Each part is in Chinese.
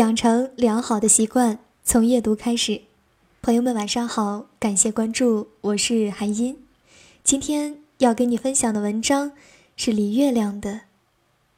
养成良好的习惯，从阅读开始。朋友们，晚上好，感谢关注，我是韩音。今天要跟你分享的文章是李月亮的。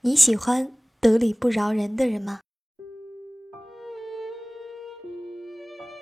你喜欢得理不饶人的人吗？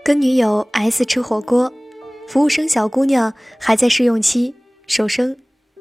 跟女友 S 吃火锅，服务生小姑娘还在试用期，手生，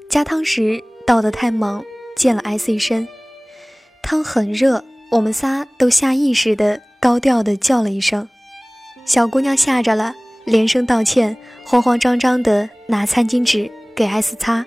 加汤时倒得太猛，溅了 S 一身。汤很热。我们仨都下意识的高调的叫了一声，小姑娘吓着了，连声道歉，慌慌张张的拿餐巾纸给 S 擦。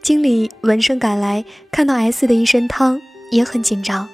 经理闻声赶来，看到 S 的一身汤，也很紧张，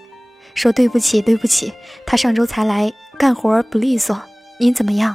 说对不起对不起，他上周才来，干活不利索，您怎么样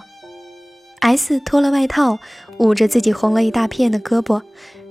？S 脱了外套，捂着自己红了一大片的胳膊，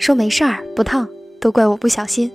说没事儿，不烫，都怪我不小心。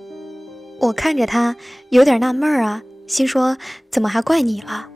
我看着他，有点纳闷儿啊。心说：“怎么还怪你了？”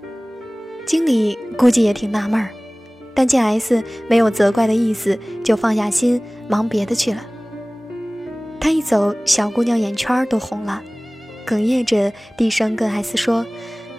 经理估计也挺纳闷儿，但见 S 没有责怪的意思，就放下心，忙别的去了。他一走，小姑娘眼圈都红了，哽咽着低声跟 S 说：“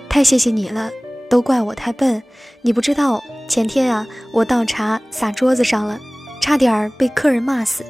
太谢谢你了，都怪我太笨。你不知道，前天啊，我倒茶洒桌子上了，差点被客人骂死。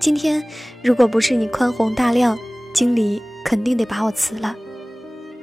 今天如果不是你宽宏大量，经理肯定得把我辞了。”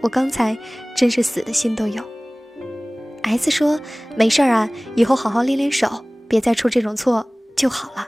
我刚才真是死的心都有。S 说：“没事啊，以后好好练练手，别再出这种错就好了。”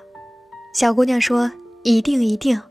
小姑娘说：“一定一定。”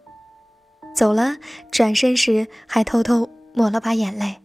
走了，转身时还偷偷抹了把眼泪。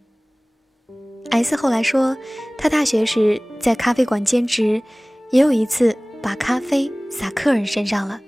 S 后来说，他大学时在咖啡馆兼职，也有一次把咖啡洒客人身上了。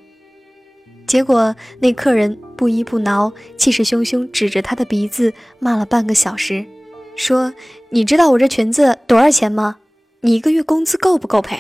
结果那客人不依不挠，气势汹汹指着他的鼻子骂了半个小时，说：“你知道我这裙子多少钱吗？你一个月工资够不够赔？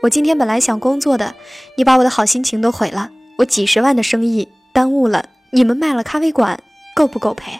我今天本来想工作的，你把我的好心情都毁了，我几十万的生意耽误了，你们卖了咖啡馆，够不够赔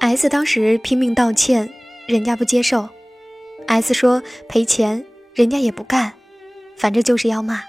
？”S 当时拼命道歉，人家不接受。S 说赔钱，人家也不干，反正就是要骂。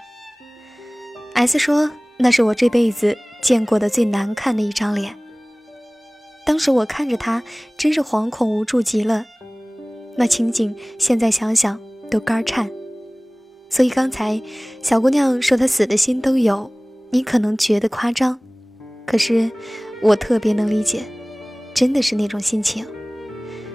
S 说。那是我这辈子见过的最难看的一张脸。当时我看着他，真是惶恐无助极了。那情景现在想想都肝颤。所以刚才小姑娘说她死的心都有，你可能觉得夸张，可是我特别能理解，真的是那种心情。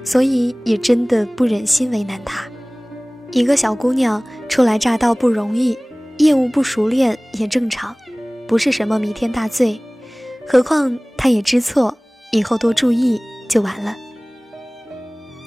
所以也真的不忍心为难她。一个小姑娘初来乍到不容易，业务不熟练也正常。不是什么弥天大罪，何况他也知错，以后多注意就完了。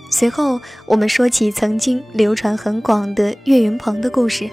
随后，我们说起曾经流传很广的岳云鹏的故事。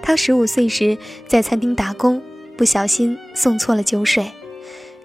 他十五岁时在餐厅打工，不小心送错了酒水，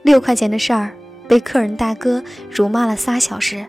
六块钱的事儿被客人大哥辱骂了仨小时，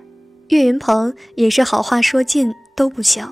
岳云鹏也是好话说尽都不行，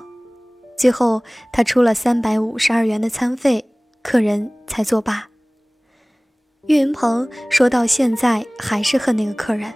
最后他出了三百五十二元的餐费，客人才作罢。岳云鹏说到现在还是恨那个客人，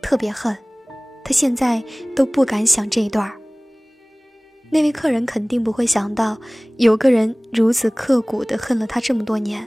特别恨，他现在都不敢想这一段那位客人肯定不会想到，有个人如此刻骨的恨了他这么多年。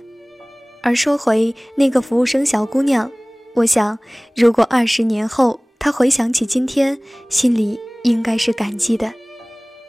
而说回那个服务生小姑娘，我想，如果二十年后她回想起今天，心里应该是感激的。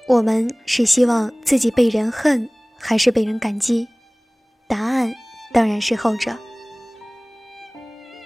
我们是希望自己被人恨，还是被人感激？答案当然是后者。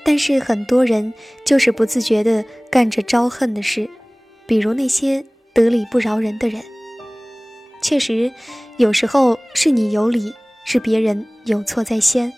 但是很多人就是不自觉地干着招恨的事，比如那些得理不饶人的人。确实，有时候是你有理，是别人有错在先，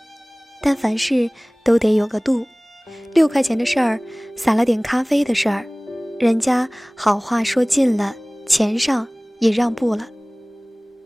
但凡事都得有个度。六块钱的事儿，撒了点咖啡的事儿，人家好话说尽了，钱上也让步了，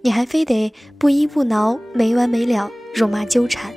你还非得不依不挠，没完没了辱骂纠缠，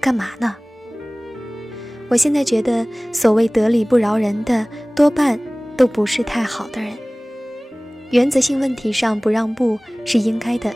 干嘛呢？我现在觉得，所谓得理不饶人的，多半都不是太好的人。原则性问题上不让步是应该的，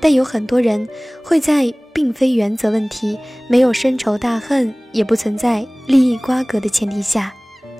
但有很多人会在并非原则问题、没有深仇大恨、也不存在利益瓜葛的前提下，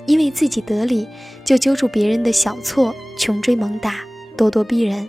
因为自己得理，就揪住别人的小错，穷追猛打，咄咄逼人，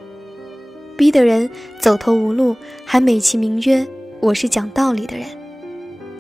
逼得人走投无路，还美其名曰我是讲道理的人。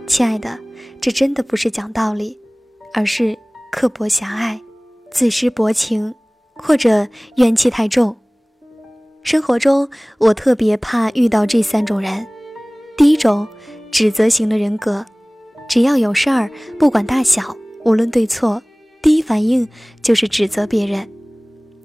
亲爱的。这真的不是讲道理，而是刻薄狭隘、自失薄情、或者怨气太重。生活中，我特别怕遇到这三种人：第一种，指责型的人格，只要有事儿，不管大小，无论对错，第一反应就是指责别人，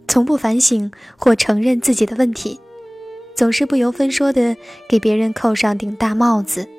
从不反省或承认自己的问题，总是不由分说的给别人扣上顶大帽子，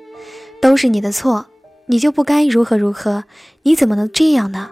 都是你的错，你就不该如何如何，你怎么能这样呢？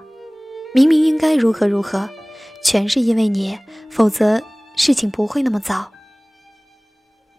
明明应该如何如何。全是因为你，否则事情不会那么糟。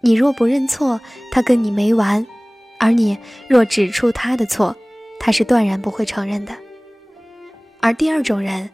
你若不认错，他跟你没完；而你若指出他的错，他是断然不会承认的。而第二种人，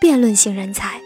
辩论型人才，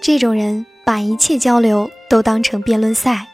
这种人把一切交流都当成辩论赛，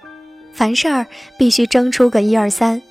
凡事儿必须争出个一二三，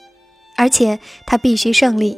而且他必须胜利。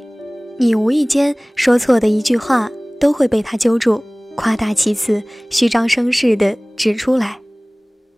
你无意间说错的一句话，都会被他揪住。夸大其词、虚张声势地指出来，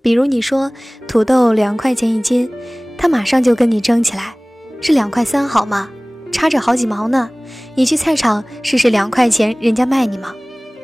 比如你说土豆两块钱一斤，他马上就跟你争起来，是两块三好吗？差着好几毛呢。你去菜场试试两块钱人家卖你吗？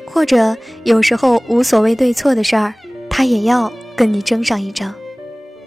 或者有时候无所谓对错的事儿，他也要跟你争上一争。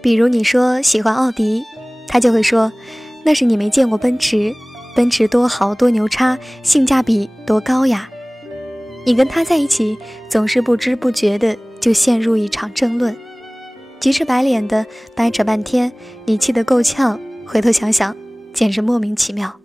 比如你说喜欢奥迪，他就会说那是你没见过奔驰，奔驰多好多牛叉，性价比多高呀。你跟他在一起，总是不知不觉的就陷入一场争论，急赤白脸的掰扯半天，你气得够呛。回头想想，简直莫名其妙。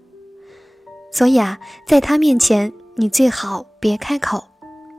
所以啊，在他面前，你最好别开口，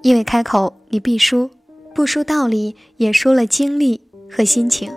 因为开口你必输，不输道理，也输了精力和心情。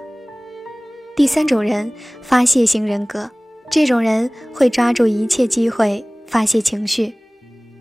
第三种人，发泄型人格，这种人会抓住一切机会发泄情绪。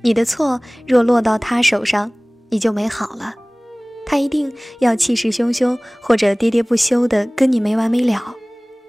你的错若落到他手上，你就没好了。他一定要气势汹汹或者喋喋不休的跟你没完没了，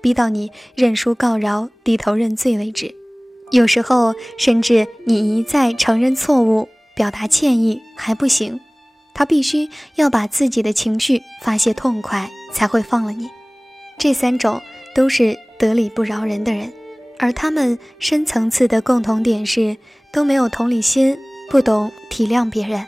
逼到你认输告饶、低头认罪为止。有时候甚至你一再承认错误、表达歉意还不行，他必须要把自己的情绪发泄痛快才会放了你。这三种都是得理不饶人的人，而他们深层次的共同点是。都没有同理心，不懂体谅别人，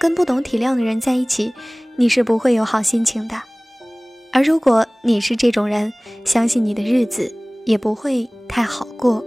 跟不懂体谅的人在一起，你是不会有好心情的。而如果你是这种人，相信你的日子也不会太好过，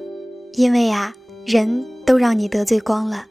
因为呀，人都让你得罪光了。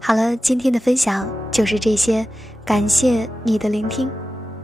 好了，今天的分享就是这些，感谢你的聆听，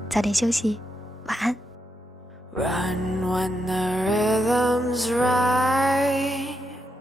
早点休息，晚安。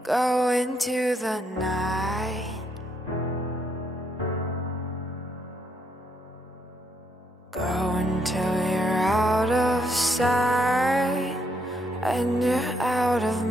Go into the night. Go until you're out of sight and you're out of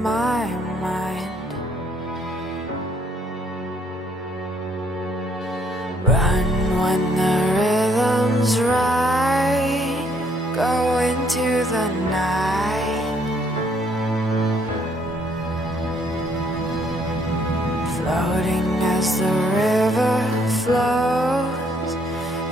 as the river flows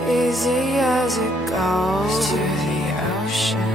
Easy as it goes. To the ocean.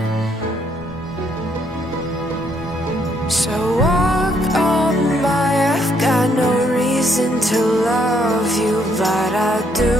So walk on by I've got no reason to love you But I do,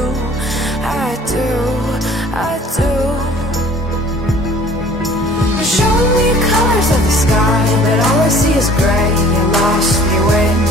I do, I do. Show me colors of the sky But all I see is gray. You lost me when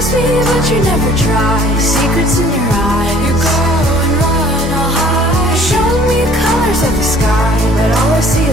Promise me but you never try. Secrets in your eyes. You go and run all high. Show me colors of the sky But all I see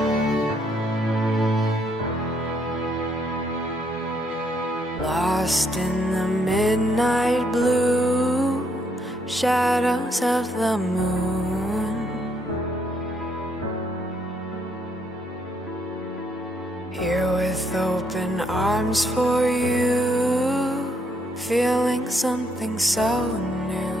open arms for you, feeling something so new.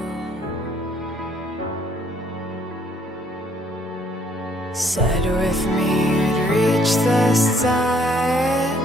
Said with me you'd reach the sun,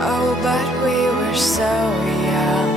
oh, but we were so young.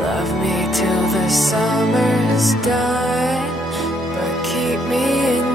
Love me till the summer's done but keep me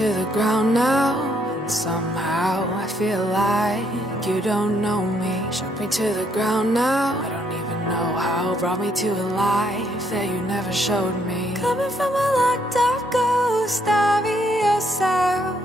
to the ground now. And somehow I feel like you don't know me. Shook me to the ground now. I don't even know how. Brought me to a life that you never showed me. Coming from a locked up ghost of yourself.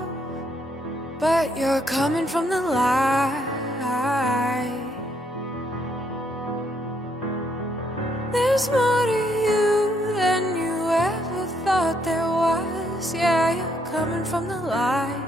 But you're coming from the light. There's more coming from the light.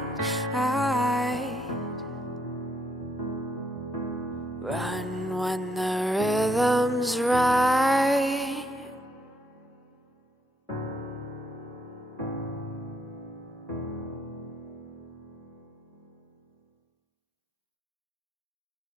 Run when the rhythm's right.